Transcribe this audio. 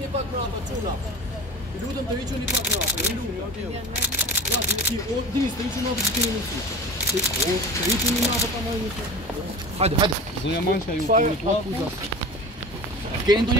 не покрапа, чуна. Людям то ничего не покрапа, не людям, а діло. Ладно, ти, о, дивись, то нічого надо дітей не несу. Ти, о, то нічого не. Хайде, хайде. Займайся, я його